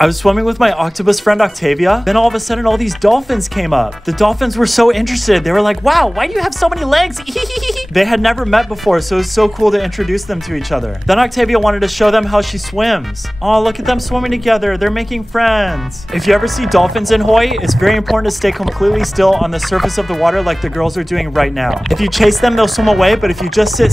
I was swimming with my octopus friend Octavia. Then all of a sudden, all these dolphins came up. The dolphins were so interested. They were like, wow, why do you have so many legs? they had never met before, so it was so cool to introduce them to each other. Then Octavia wanted to show them how she swims. Oh, look at them swimming together. They're making friends. If you ever see dolphins in Hawaii, it's very important to stay completely still on the surface of the water like the girls are doing right now. If you chase them, they'll swim away, but if you just sit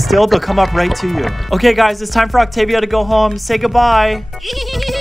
still, they'll come up right to you. Okay, guys, it's time for Octavia to go home. Say goodbye.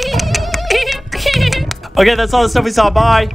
Okay, that's all the stuff we saw. Bye.